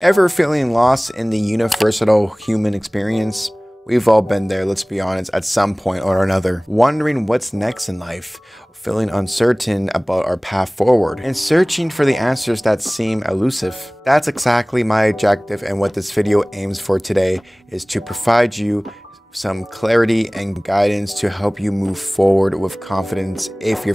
Ever feeling lost in the universal human experience? We've all been there, let's be honest, at some point or another. Wondering what's next in life, feeling uncertain about our path forward, and searching for the answers that seem elusive. That's exactly my objective and what this video aims for today is to provide you some clarity and guidance to help you move forward with confidence if you're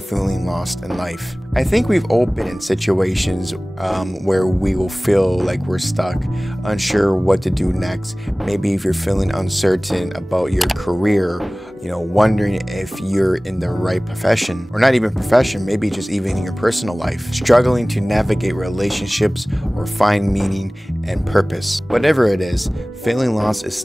feeling lost in life. I think we've all been in situations um, where we will feel like we're stuck, unsure what to do next. Maybe if you're feeling uncertain about your career, you know, wondering if you're in the right profession, or not even profession, maybe just even in your personal life, struggling to navigate relationships or find meaning and purpose. Whatever it is, feeling lost is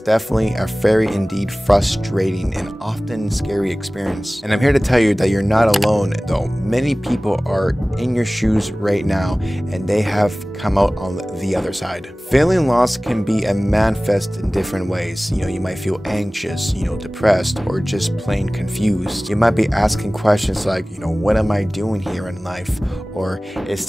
definitely a very indeed frustrating and often scary experience. And I'm here to tell you that you're not alone, though. Many people are in your shoes right now and they have come out on the other side. Feeling lost can be a manifest in different ways. You know, you might feel anxious, you know, depressed, or just plain confused. You might be asking questions like, you know, what am I doing here in life? Or is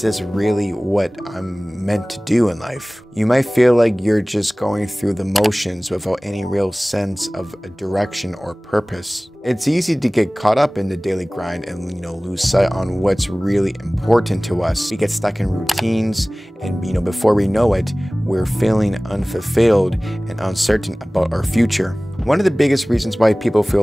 this really what I'm meant to do in life? You might feel like you're just going through the motions without any real sense of direction or purpose. It's easy to get caught up in the daily grind and you know lose sight on what's really important to us. We get stuck in routines and you know before we know it, we're feeling unfulfilled and uncertain about our future. One of the biggest reasons why people feel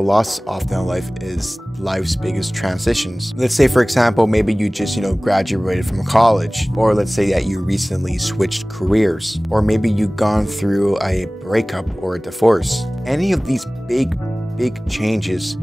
lost often in life is life's biggest transitions. Let's say, for example, maybe you just, you know, graduated from college, or let's say that you recently switched careers, or maybe you've gone through a breakup or a divorce. Any of these big, big changes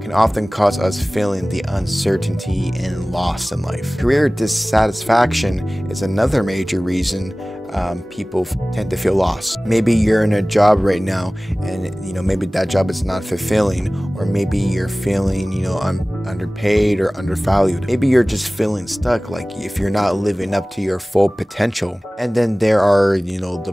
can often cause us feeling the uncertainty and loss in life. Career dissatisfaction is another major reason um, people tend to feel lost. Maybe you're in a job right now and you know maybe that job is not fulfilling or maybe you're feeling you know un underpaid or undervalued. Maybe you're just feeling stuck like if you're not living up to your full potential. And then there are you know the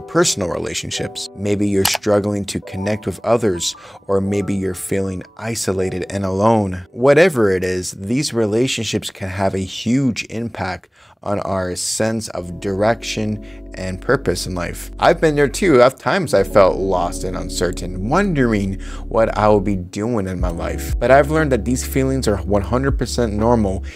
personal relationships. Maybe you're struggling to connect with others or maybe you're feeling isolated and alone. Whatever it is, these relationships can have a huge impact on our sense of direction and purpose in life. I've been there too. At times I felt lost and uncertain, wondering what I will be doing in my life. But I've learned that these feelings are 100% normal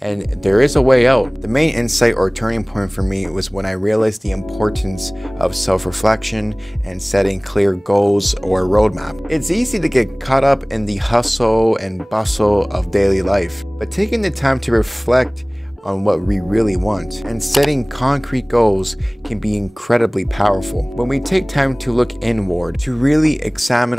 and there is a way out. The main insight or turning point for me was when I realized the importance of self-reflection and setting clear goals or roadmap. It's easy to get caught up in the hustle and bustle of daily life, but taking the time to reflect on what we really want, and setting concrete goals can be incredibly powerful. When we take time to look inward, to really examine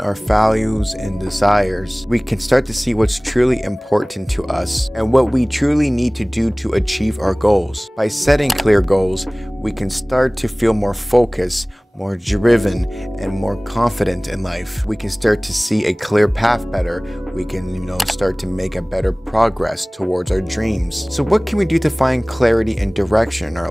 our values and desires, we can start to see what's truly important to us and what we truly need to do to achieve our goals. By setting clear goals, we can start to feel more focused, more driven, and more confident in life. We can start to see a clear path better. We can, you know, start to make a better progress towards our dreams. So what can we do to find clarity and direction in our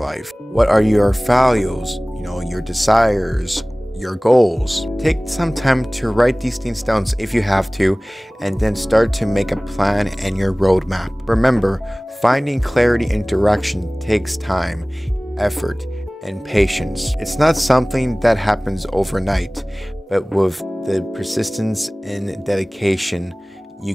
life? What are your values, you know, your desires, your goals. Take some time to write these things down if you have to, and then start to make a plan and your roadmap. Remember, finding clarity and direction takes time, effort, and patience. It's not something that happens overnight, but with the persistence and dedication, you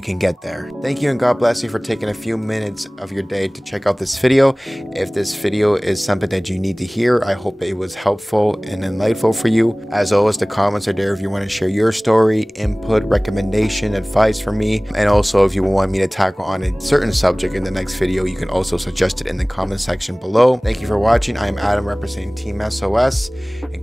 can get there. Thank you and God bless you for taking a few minutes of your day to check out this video. If this video is something that you need to hear, I hope it was helpful and enlightful for you. As always, the comments are there if you want to share your story, input, recommendation, advice for me. And also if you want me to tackle on a certain subject in the next video, you can also suggest it in the comment section below. Thank you for watching. I am Adam representing Team SOS. In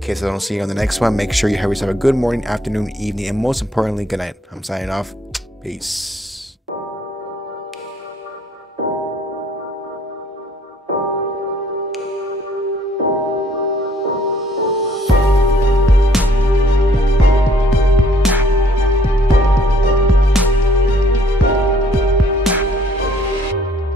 case I don't see you on the next one, make sure you have yourself a good morning, afternoon, evening, and most importantly, good night. I'm signing off. Peace.